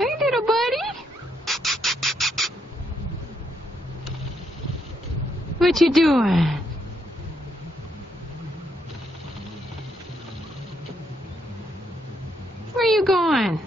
Hey, little buddy. What you doing? Where you going?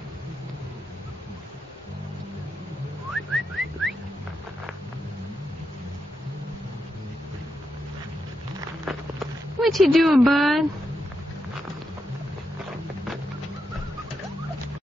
What you doing, bud?